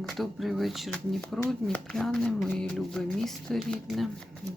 Добрий вечір, Дніпро, Дніпряни, моє любе місто рідне.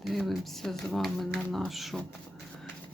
Дивимося з вами на нашу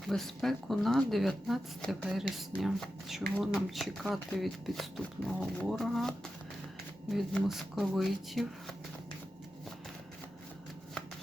безпеку на 19 вересня. Чого нам чекати від підступного ворога, від московитів?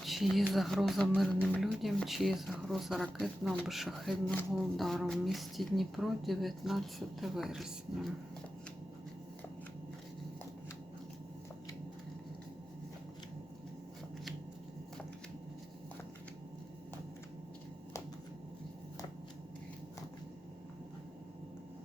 Чи є загроза мирним людям, чи є загроза ракетного або шахедного удару в місті Дніпро 19 вересня.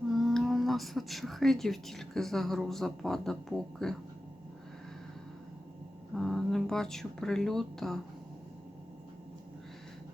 Ну, У нас від шахедів тільки загроза пада поки. Не бачу прильота.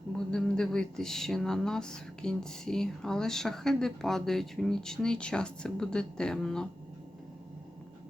Будемо дивитися ще на нас в кінці. Але шахеди падають в нічний час, це буде темно.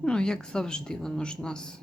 Ну, як завжди, воно ж нас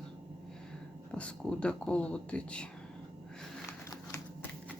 паскуда колотить.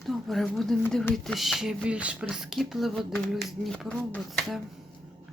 Добре, будемо дивитися ще більш прискіпливо. Дивлюсь Дніпро, бо це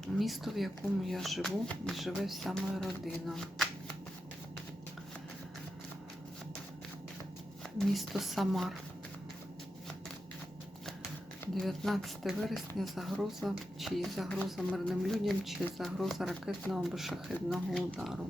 місто, в якому я живу, і живе вся моя родина. Місто Самар. 19 вересня загроза, чи загроза мирним людям, чи загроза ракетного або шахідного удару.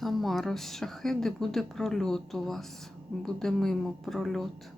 Самар, ось шахеди буде прольот у вас. Буде мимо прольот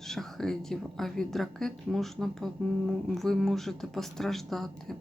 шахедів, а від ракет можна ви можете постраждати.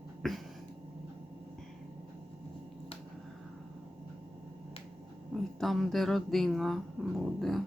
І там, де родина буде,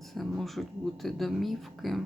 це можуть бути домівки.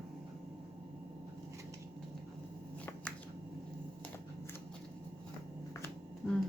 Угу.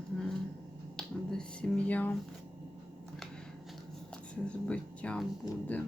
Де сім'я. Це збиття буде.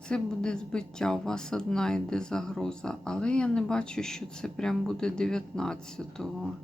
Це буде збиття. У вас одна йде загроза, але я не бачу, що це прям буде 19-го.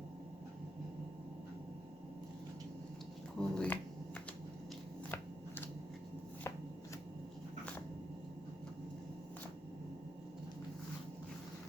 Коли?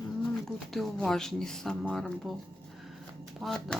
Ну, будьте уважні, Самар, бо пада,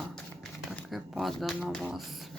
таке пада на вас.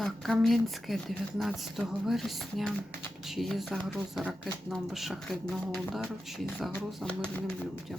Так, Кам'янське 19 вересня. Чи є загроза ракетного або шахетного удару, чи є загроза мирним людям?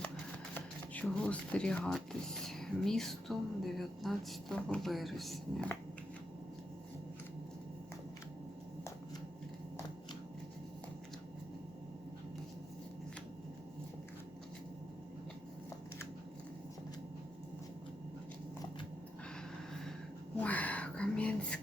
Чого остерігатись? Місто 19 вересня.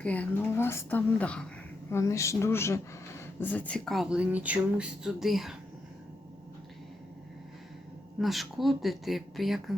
Кам'янське, ну у вас там, да. Вони ж дуже зацікавлені чомусь туди нашкодити як,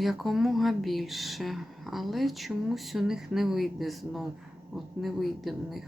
якомога більше. Але чомусь у них не вийде знов. От не вийде в них.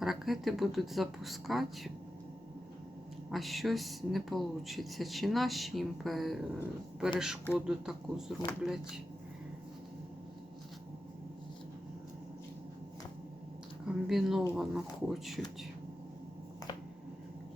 Ракети будуть запускати, а щось не вийде. Чи наші їм перешкоду таку зроблять? Комбіновано хочуть.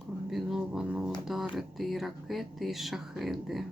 Комбіновано ударити і ракети, і шахеди.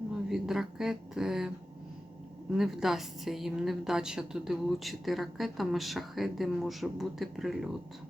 Ну, від ракет е, не вдасться їм, невдача туди влучити ракетами, шахеди може бути прильот.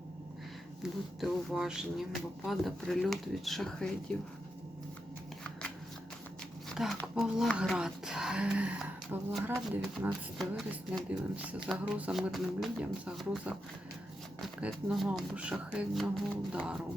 Будьте уважні, бо пада прильот від шахедів. Так, Павлоград. Павлоград, 19 вересня, дивимося. Загроза мирним людям, загроза ракетного або шахетного удару.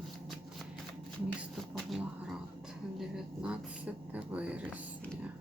Місто Павлоград, 19 вересня.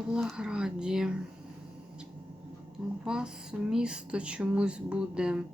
Павлограді у вас місто чомусь буде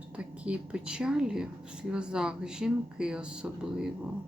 в такій печалі, в сльозах жінки особливо.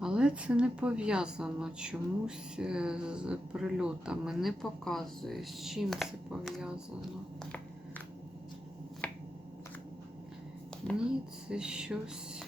Але це не пов'язано чомусь е, з прильотами, не показує, з чим це пов'язано. Ні, це щось,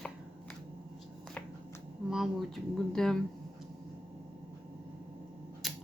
мабуть, буде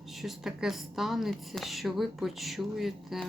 щось таке станеться, що ви почуєте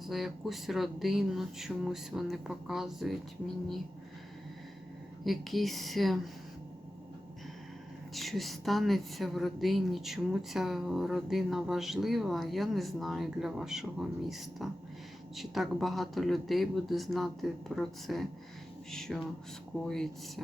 за якусь родину чомусь вони показують мені. Якісь е, щось станеться в родині. Чому ця родина важлива, я не знаю для вашого міста. Чи так багато людей буде знати про це, що скоїться.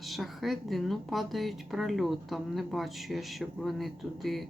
Шахеди, ну, падають прольотом. Не бачу я, щоб вони туди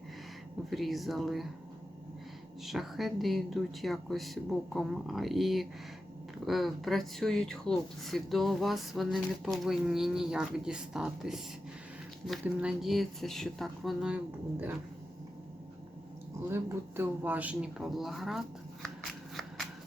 врізали. Шахеди йдуть якось боком, і е, працюють хлопці. До вас вони не повинні ніяк дістатись. Будемо надіятися, що так воно і буде. Але будьте уважні, Павлоград.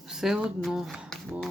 Все одно, бо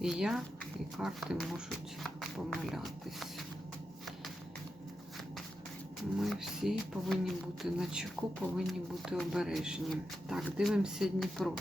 і я, і карти можуть помилятись. Ми всі повинні бути на чеку, повинні бути обережні. Так, дивимося Дніпро.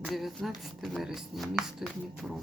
19 вересня, місто Дніпро.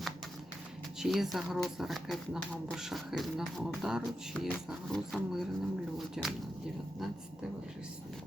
Чи є загроза ракетного або шахедного удару, чи є загроза мирним людям на 19 вересня.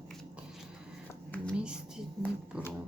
В місті Дніпро.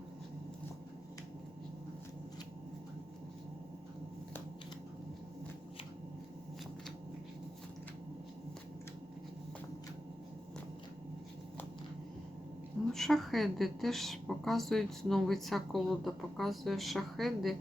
Ну, шахеди теж показують знову ця колода показує шахеди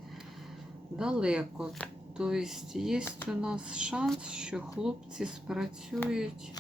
далеко. Тобто є у нас шанс, що хлопці спрацюють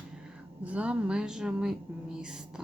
за межами міста.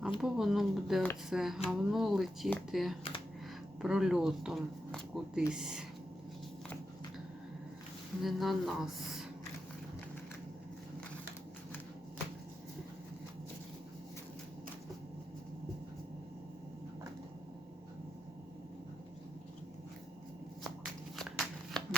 Або воно буде оце говно летіти прольотом кудись. Не на нас.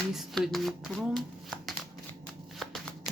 Місто Дніпро,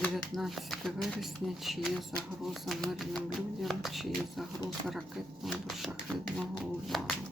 19 вересня, чи є загроза мирним людям, чи є загроза ракетного або шахедного удару.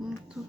Ну, Тут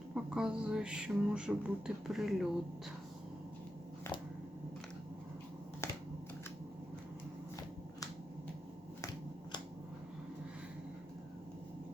показує, що може бути прильот.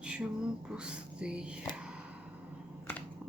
Чому пустий?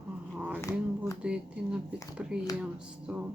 Ага, він буде йти на підприємство.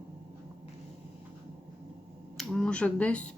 Може десь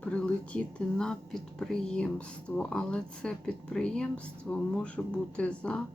прилетіти на підприємство, але це підприємство може бути за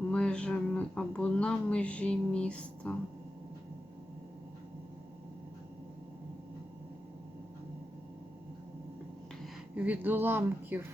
межами або на межі міста. Від уламків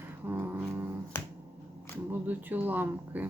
будуть уламки.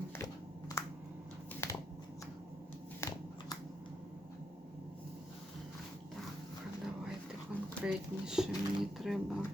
Так, давайте конкретніше мені треба.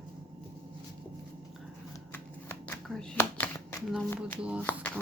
Покажіть нам, будь ласка,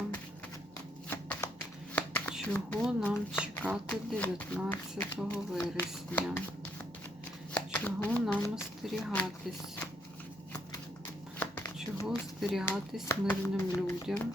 чого нам чекати 19 вересня? Чого нам остерігатись? Чого остерігатись мирним людям?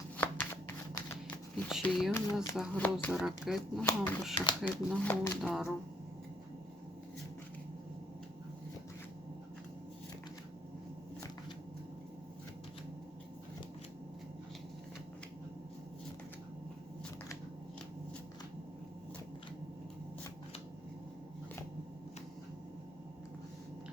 І чи є у нас загроза ракетного або шахетного удару?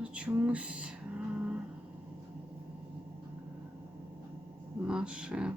Ну, чомусь е, наше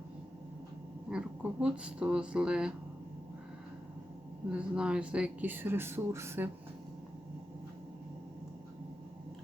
руководство зле, не знаю, за якісь ресурси.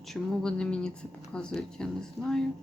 Чому вони мені це показують, я не знаю.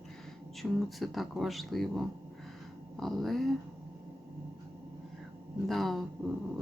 Чому це так важливо. Але да,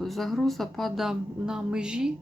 загроза падає на межі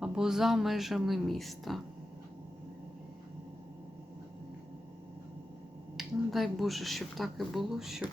або за межами міста. Ну, дай Боже, щоб так і було, щоб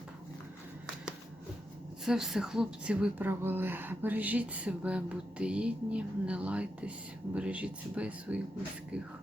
це все хлопці виправили. Бережіть себе, будьте гідні, не лайтесь, бережіть себе і своїх близьких.